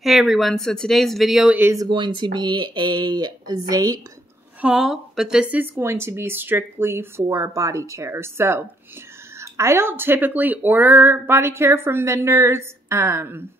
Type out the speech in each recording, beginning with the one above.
Hey everyone, so today's video is going to be a Zeep haul, but this is going to be strictly for body care. So I don't typically order body care from vendors, um,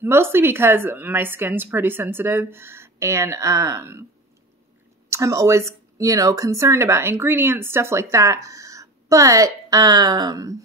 mostly because my skin's pretty sensitive and um, I'm always, you know, concerned about ingredients, stuff like that. But um,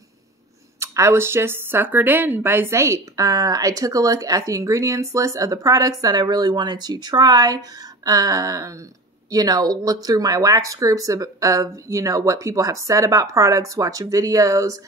I was just suckered in by Zeep. Uh, I took a look at the ingredients list of the products that I really wanted to try. Um, you know, look through my wax groups of, of, you know, what people have said about products, watch videos.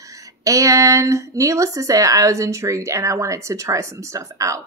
And needless to say, I was intrigued and I wanted to try some stuff out.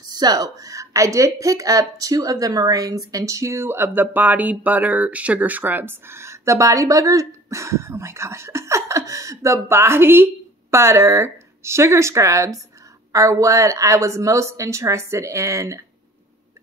So I did pick up two of the meringues and two of the body butter sugar scrubs. The body butter, oh my God, the body butter sugar scrubs are what I was most interested in.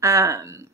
Um,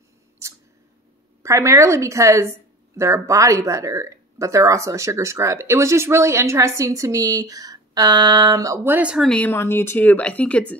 primarily because they're body butter, but they're also a sugar scrub. It was just really interesting to me. Um, what is her name on YouTube? I think it's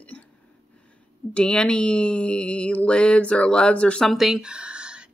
Danny Lives or Loves or something.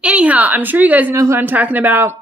Anyhow, I'm sure you guys know who I'm talking about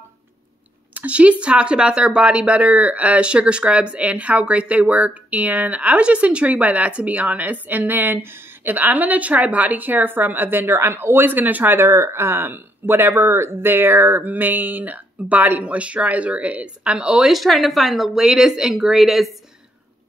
she's talked about their body butter uh, sugar scrubs and how great they work. And I was just intrigued by that, to be honest. And then if I'm going to try body care from a vendor, I'm always going to try their, um, whatever their main body moisturizer is. I'm always trying to find the latest and greatest,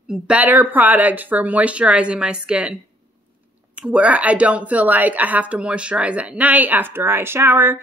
better product for moisturizing my skin where I don't feel like I have to moisturize at night after I shower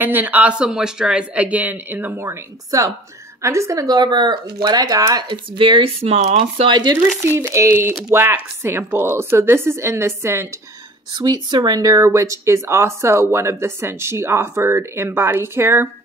and then also moisturize again in the morning. So I'm just going to go over what I got. It's very small. So I did receive a wax sample. So this is in the scent Sweet Surrender, which is also one of the scents she offered in body care.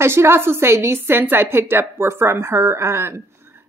I should also say these scents I picked up were from her um,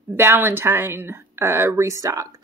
Valentine uh, restock.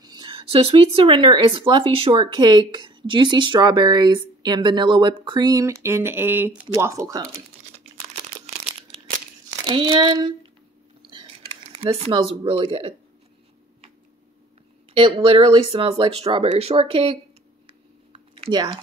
So Sweet Surrender is fluffy shortcake, juicy strawberries, and vanilla whipped cream in a waffle cone. And this smells really good. It literally smells like strawberry shortcake. Yeah,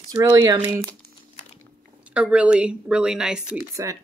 it's really yummy. A really, really nice sweet scent.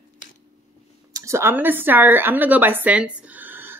So I'm going to start, I'm going to go by scents.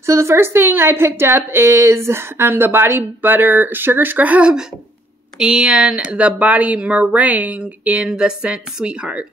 So the first thing I picked up is um, the Body Butter Sugar Scrub and the body meringue in the scent Sweetheart.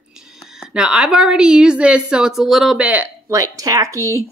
Now, I've already used this, so it's a little bit, like, tacky.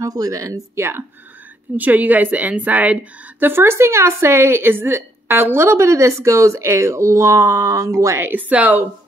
Hopefully the ends, yeah. I can show you guys the inside. The first thing I'll say is that a little bit of this goes a long way. So,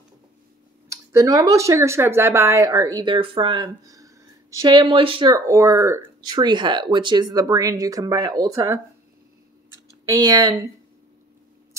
the normal sugar scrubs I buy are either from Shea Moisture or Tree Hut, which is the brand you can buy at Ulta. And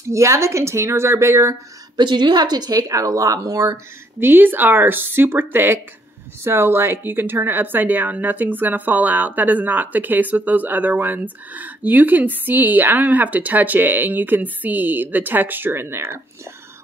yeah, the containers are bigger, but you do have to take out a lot more. These are super thick. So like you can turn it upside down. Nothing's going to fall out. That is not the case with those other ones. You can see, I don't even have to touch it and you can see the texture in there.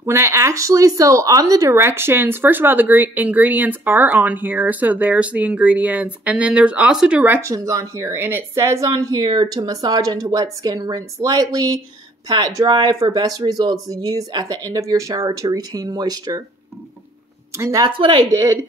When I actually, so on the directions, first of all, the ingredients are on here. So there's the ingredients. And then there's also directions on here. And it says on here to massage into wet skin, rinse lightly, Pat dry for best results. Use at the end of your shower to retain moisture. And that's what I did.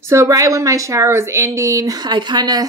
So right when my shower was ending, I kind of,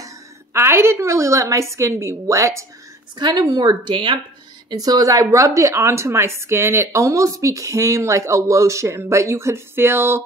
I didn't really let my skin be wet. It's kind of more damp. And so as I rubbed it onto my skin, it almost became like a lotion, but you could feel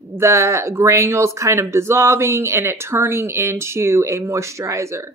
the granules kind of dissolving and it turning into a moisturizer.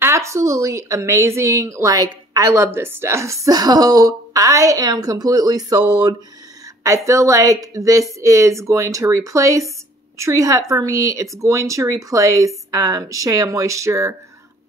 Absolutely amazing. Like I love this stuff. So I am completely sold. I feel like this is going to replace Tree Hut for me. It's going to replace um, Shea Moisture.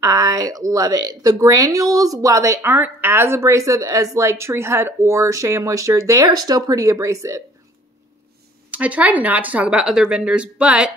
I love it. The granules, while they aren't as abrasive as like Tree Hut or Shea Moisture, they are still pretty abrasive. I try not to talk about other vendors, but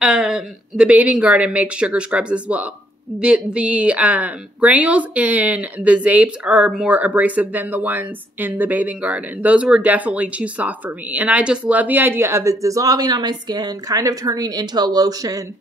um, the Bathing Garden makes sugar scrubs as well the the um, granules in the Zeeps are more abrasive than the ones in the bathing garden. Those were definitely too soft for me. And I just love the idea of it dissolving on my skin, kind of turning into a lotion.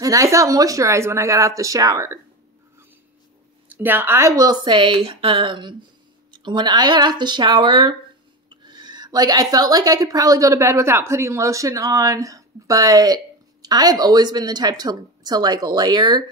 And I felt moisturized when I got out the shower. Now, I will say, um, when I got off the shower, like I felt like I could probably go to bed without putting lotion on, but I have always been the type to to like layer.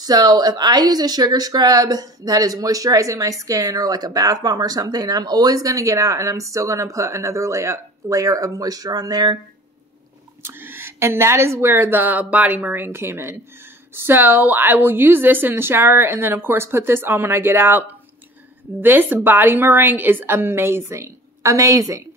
So if I use a sugar scrub that is moisturizing my skin or like a bath bomb or something, I'm always going to get out and I'm still going to put another layer layer of moisture on there. And that is where the body meringue came in. So I will use this in the shower and then of course put this on when I get out. This body meringue is amazing. Amazing.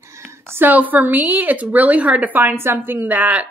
So for me, it's really hard to find something that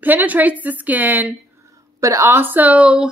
penetrates the skin, but also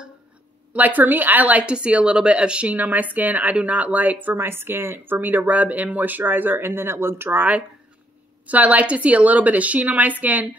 like for me, I like to see a little bit of sheen on my skin. I do not like for my skin, for me to rub in moisturizer and then it look dry. So I like to see a little bit of sheen on my skin.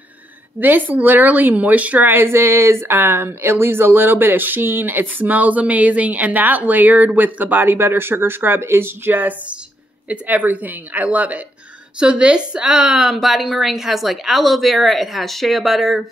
This literally moisturizes. Um, it leaves a little bit of sheen. It smells amazing. And that layered with the Body Butter Sugar Scrub is just, it's everything. I love it. So this um, body meringue has like aloe vera. It has shea butter,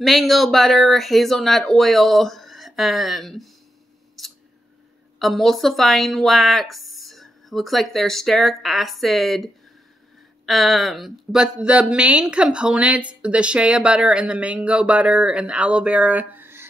mango butter, hazelnut oil, um, emulsifying wax. Looks like there's stearic acid. Um, but the main components, the shea butter and the mango butter and the aloe vera,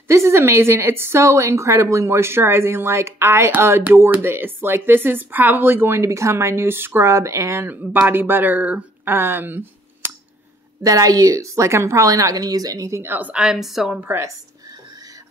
this is amazing. It's so incredibly moisturizing. Like, I adore this. Like, this is probably going to become my new scrub and body butter, um, that I use. Like, I'm probably not going to use anything else. I'm so impressed.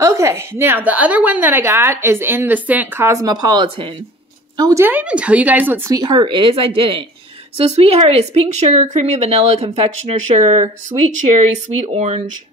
Okay, now the other one that I got is in the scent Cosmopolitan. Oh, did I even tell you guys what Sweetheart is? I didn't. So Sweetheart is pink sugar, creamy vanilla, confectioner sugar, sweet cherry, sweet orange,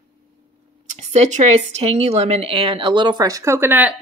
citrus, tangy lemon, and a little fresh coconut.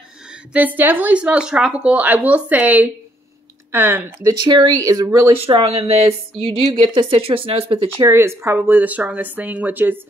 This definitely smells tropical. I will say um, the cherry is really strong in this. You do get the citrus notes, but the cherry is probably the strongest thing, which is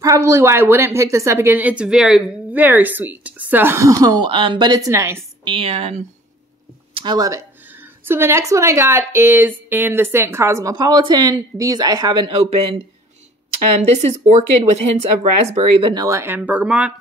probably why I wouldn't pick this up again. It's very, very sweet. So, um, but it's nice and I love it. So the next one I got is in the scent Cosmopolitan. These I haven't opened. Um, this is Orchid with hints of raspberry, vanilla, and bergamot.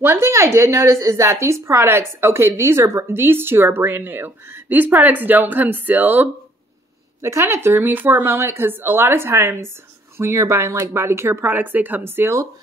One thing I did notice is that these products, okay, these are these two are brand new. These products don't come sealed. That kind of threw me for a moment because a lot of times when you're buying like body care products, they come sealed.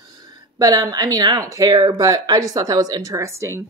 But um, I mean, I don't care, but I just thought that was interesting.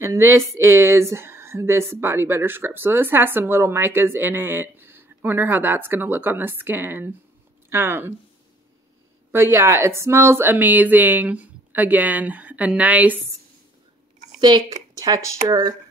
And this is this body butter scrub. So this has some little micas in it. I wonder how that's going to look on the skin. Um, but yeah, it smells amazing. Again, a nice, thick texture.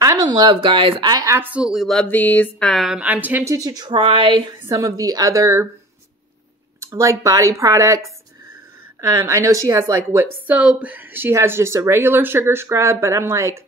I'm in love, guys. I absolutely love these. Um, I'm tempted to try some of the other, like, body products. Um, I know she has, like, whipped soap. She has just a regular sugar scrub, but I'm like,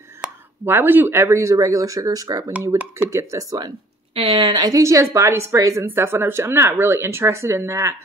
why would you ever use a regular sugar scrub when you would could get this one? And I think she has body sprays and stuff, and I'm not really interested in that.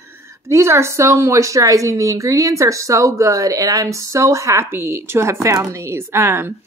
These are so moisturizing. The ingredients are so good, and I'm so happy to have found these. Um,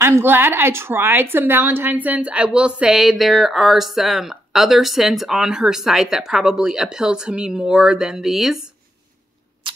I'm glad I tried some Valentine scents. I will say there are some other scents on her site that probably appeal to me more than these.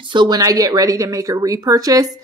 So when I get ready to make a repurchase,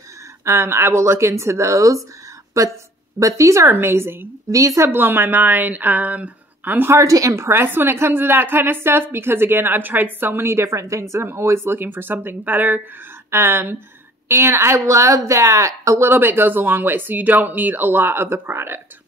um, I will look into those. But but these are amazing. These have blown my mind. Um, I'm hard to impress when it comes to that kind of stuff because again, I've tried so many different things and I'm always looking for something better. Um, and I love that a little bit goes a long way. So you don't need a lot of the product.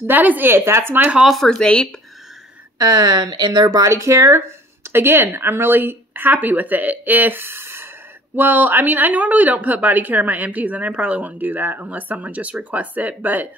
That is it. That's my haul for Zeep um, and their body care. Again, I'm really happy with it. If well, I mean, I normally don't put body care in my empties, and I probably won't do that unless someone just requests it. But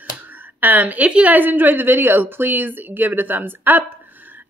um, if you guys enjoyed the video, please give it a thumbs up.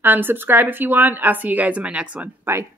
Um, subscribe if you want. I'll see you guys in my next one. Bye.